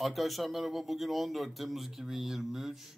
Arkadaşlar merhaba. Bugün 14 Temmuz 2023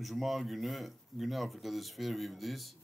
Cuma günü Güney Afrika'dayız. Fairview'deyiz.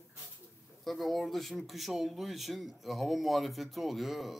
Tabi orada şimdi kış olduğu için hava muhalefeti oluyor.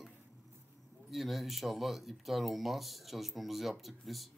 Yine inşallah iptal olmaz. Çalışmamızı yaptık biz.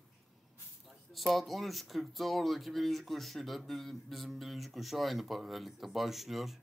Saat 13.40'da oradaki birinci koşuyla bizim birinci koşu aynı paralellikte başlıyor.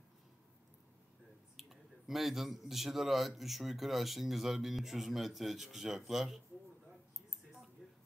Maiden dişilere ait 3 ve yukarı aşağı İngilizler 1300 metreye çıkacaklar.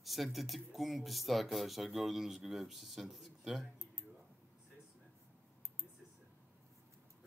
Sentetik kum pisti arkadaşlar gördüğünüz gibi hepsi sentetikte.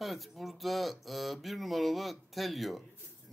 Evet burada e, bir numaralı Telio.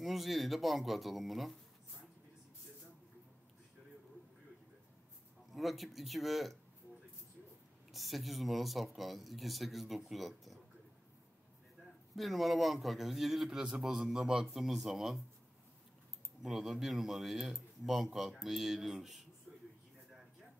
Muziyeni ile banko atalım bunu. Rakip 2 ve 8 numaralı Safkan. 2, 8, 9 hatta. Bir numara banko arkadaşlar. Yedili plase bazında baktığımız zaman burada bir numarayı banko atmayı yeğliyoruz. şunu söylüyor yine derken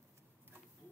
hani bu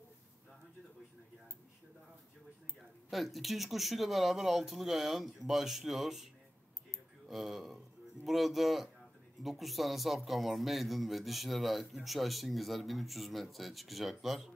daha önce de başına gelmiş ve daha önce başına geldiğinde Evet ikinci koşuyla beraber altılı gayan başlıyor. Ee, burada 9 tane safkan var. Maiden ve dişilere ait 3 yaşlı İngilizler 1300 metreye çıkacaklar.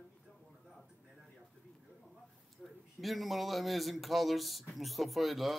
Bir numaralı Amazing Colors Mustafa ile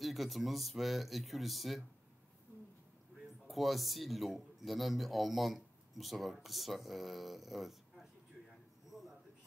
ilk atımız ve ekürisi Quasillo denen bir Alman bu sefer kısa e, evet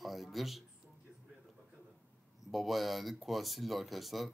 aygır son kez buraya da bakalım. Baba yani Quasillo arkadaşlar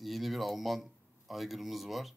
yeni bir Alman aygırımız var.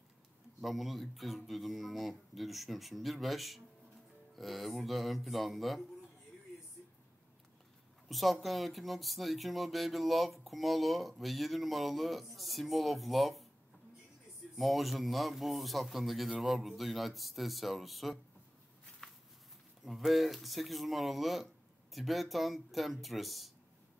Ben bunu ilk kez duydum mu diye düşünüyorum şimdi. 1-5 e, burada ön planda. Bu safkanın rakip noktasında 2 numaralı Baby Love, Kumalo ve 7 numaralı Symbol of Love Maojan'la bu safkanın da geliri var burada United States yavrusu. Ve 8 numaralı Tibetan Temptress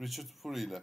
Richard Fury ile.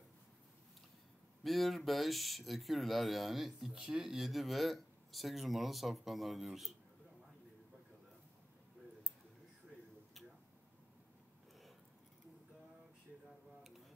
1, 5 eküriler yani 2, 7 ve 8 numaralı safkanlar diyoruz.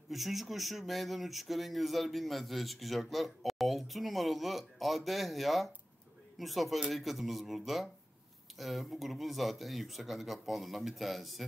Üçüncü koşu meydan 3 çıkar İngilizler 1000 metreye çıkacaklar. 6 numaralı Adehya Mustafa ile ilk atımız burada. Ee, bu grubun zaten en yüksek handikap puanlarından bir tanesi.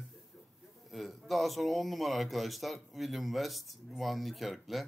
Ee, daha sonra 10 numara arkadaşlar William West, Van Niekerk ile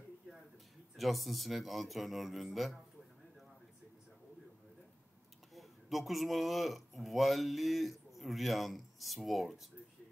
Justin Sinet antrenörlüğünde. Hafta oynamaya devam etsek mesela oluyor mu öyle? 9 numaralı Valerian Sword.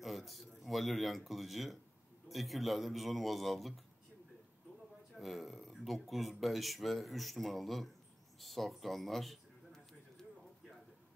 Evet, Valerian kılıcı. Ekürlerde biz onu baz aldık. Ee, 9, 5 ve 3 numaralı safkanlar.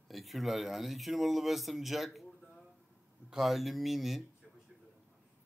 Ekürler yani. 2 numaralı Western Jack, Kylie Mini.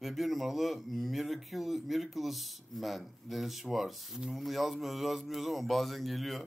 Ve 1 numaralı Miracle, Miraculous Man, Deniz Schwartz. Şimdi bunu yazmıyoruz yazmıyoruz ama bazen geliyor.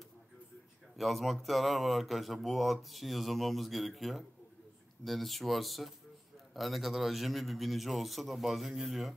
Yazmakta yarar var arkadaşlar. Bu at için yazılmamız gerekiyor. Deniz Schwartz'ı. Her ne kadar acemi bir binici olsa da bazen geliyor.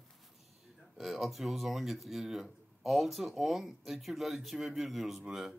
E, at yolu zaman getir geliyor. 6, 10, ekürler 2 ve 1 diyoruz buraya.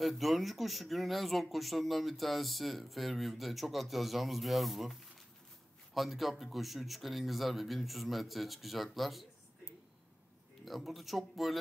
Evet dördüncü koşu günün en zor koşularından bir tanesi Fairview'de. Çok at yazacağımız bir yer bu. Handikap bir koşu. Üç kare İngilizler ve 1300 metreye çıkacaklar. Ya burada çok böyle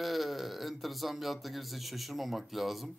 enteresan bir hatta gelirse hiç şaşırmamak lazım.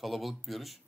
Kalabalık bir yarış.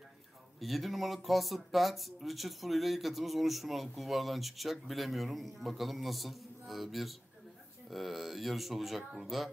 yani kalmış 7 numaralı Castle Pat, Richard Fury ile ilk atımız 13 numaralı kulvardan çıkacak. Bilemiyorum. Bakalım nasıl e, bir e, yarış olacak burada.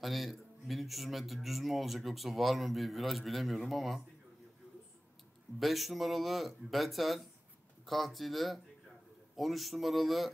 Hani 1300 metre düz mü olacak yoksa var mı bir viraj bilemiyorum ama 5 numaralı Betel Kahti ile 13 numaralı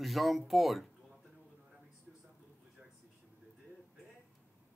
Jean Paul. dolapta ne olduğunu öğrenmek istiyorsan bunu bulacaksın şimdi dedi ve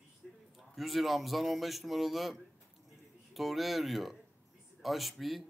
dişleri bir van Yüzi Ramzan 15 numaralı Torreiro Ashby camın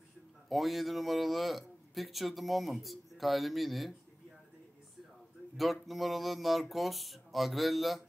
dışından 17 numaralı Picture the Moment Kylie Mini. bir yerde esir aldı. 4 numaralı Narcos Agrella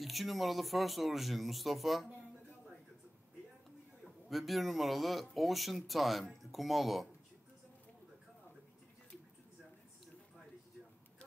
2 numaralı First Origin Mustafa Beyan'da kal like atın. Eğer bu videoya 10 ve 1 numaralı Ocean Time Kumalo.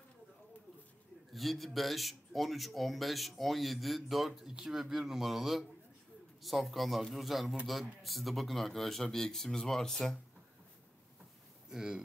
abone olup bildirimleri 7, 5, 13, 15, 17, 4, 2 ve 1 numaralı safkanlar diyoruz. Yani burada siz de bakın arkadaşlar bir eksimiz varsa e,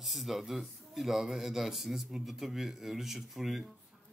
sizler de ilave edersiniz. Burada tabii e, Richard Fury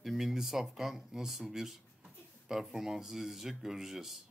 milli safkan nasıl bir performansı izleyecek göreceğiz.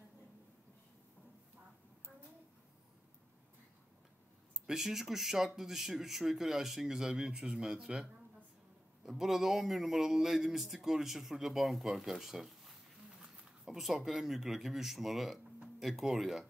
Beşinci kuş şartlı dişi 3 ve yukarı yaşlı güzel 1300 metre. Burada 11 numaralı Lady Mystic Go Richard Furley Bank arkadaşlar. Bu safkanın en büyük rakibi 3 numara Ekoria.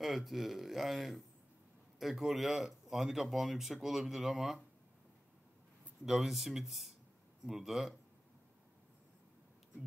Evet e, yani Ekoria handikap puanı yüksek olabilir ama Gavin Smith burada.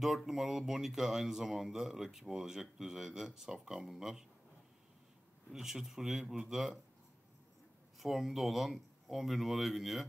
4 numaralı Bonica aynı zamanda rakip olacak düzeyde. Safkan bunlar. Richard Fury burada formda olan 11 numaraya biniyor.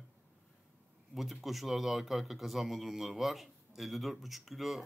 Bu tip koşularda arka arka kazanma durumları var. 54,5 kilo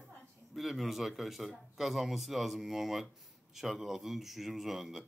bilemiyoruz arkadaşlar. Kazanması lazım normal şartlar altında düşüncemiz o yönde.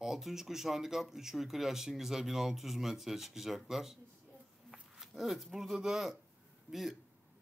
Altıncı kuş handikap 3 ve yukarı yaşlı İngilizler 1600 metreye çıkacaklar. Evet burada da bir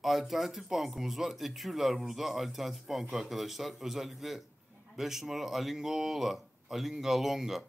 alternatif bankumuz var. Ekürler burada alternatif banko arkadaşlar. Özellikle 5 numara Alingola, Alingalonga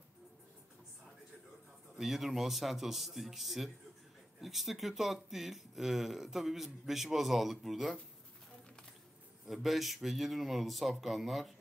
ve 7 numaralı Central City ikisi. İkisi de kötü at değil. Ee, tabii biz 5'i baz aldık burada. 5 ve 7 numaralı safkanlar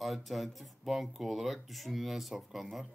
alternatif banko olarak düşünülen safkanlar.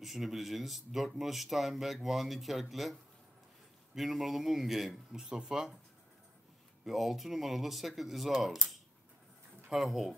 Düşünebileceğiniz. 4 numaralı Steinbeck, Van Niekerk'le 1 numaralı Moon Game Mustafa ve 6 numaralı Secret is Ours Herhold.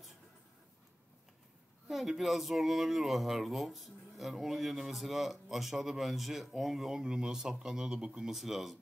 Yani biraz zorlanabilir o Herhold. Yani onun yerine mesela aşağıda bence 10 ve 11 numaralı safkanlara da bakılması lazım.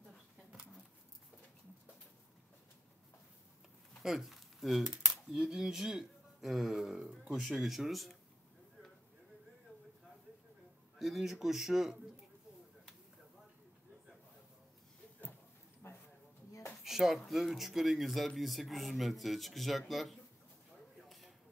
Evet. E, yedinci e, koşuya geçiyoruz. Yedinci koşu şartlı. Üç yukarı İngilizler 1800 metreye çıkacaklar.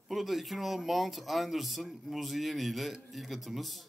Burada iki numaralı Mount Anderson Muziyeni ile ilk atımız.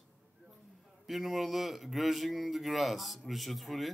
Bir numaralı Grudging the Grass Richard Fury.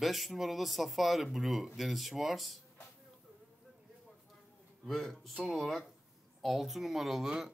Beş numaralı Safari Blue Dennis Schwartz. Ve son olarak 6 numaralı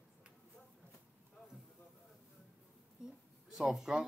Safkan.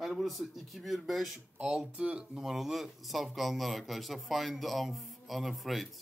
Yani burası 2, 1, 5, 6 numaralı safkanlar arkadaşlar. Find the Unf- Unafraid.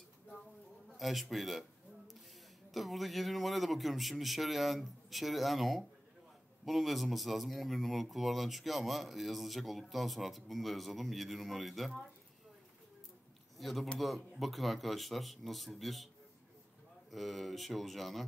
Ashby ile. Tabi burada 7 numaraya da bakıyorum şimdi. Sherry, Sherry Ano. Bunun da yazılması lazım. 11 numaralı kulvardan çıkıyor ama yazılacak olduktan sonra artık bunu da yazalım. 7 numarayı da. Ya da burada bakın arkadaşlar nasıl bir e, şey olacağına.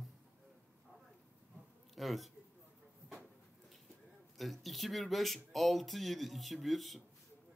Evet. E, 2 1 5 6 7 2 1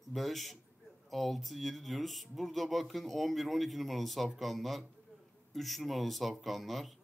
5 6 7 diyoruz. Burada bakın 11 12 numaralı safkanlar, 3 numaralı safkanlar.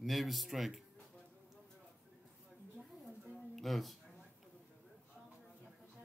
Navy Strength. Evet.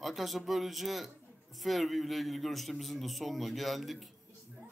Arkadaşlar böylece Fairview ile ilgili görüşlerimizin de sonuna geldik.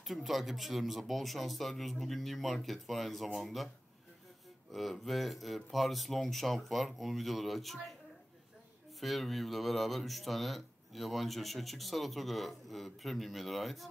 Tüm takipçilerimize bol şanslar diliyoruz. Bugün New Market var aynı zamanda. Ee, ve e, Paris Longchamp var. Onun videoları açık. Fairview ile beraber 3 tane yabancı yarış açık. Saratoga e, Premium'e ait.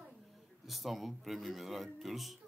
İstanbul Premium'e ait diyoruz.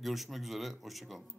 Görüşmek üzere. Hoşçakalın.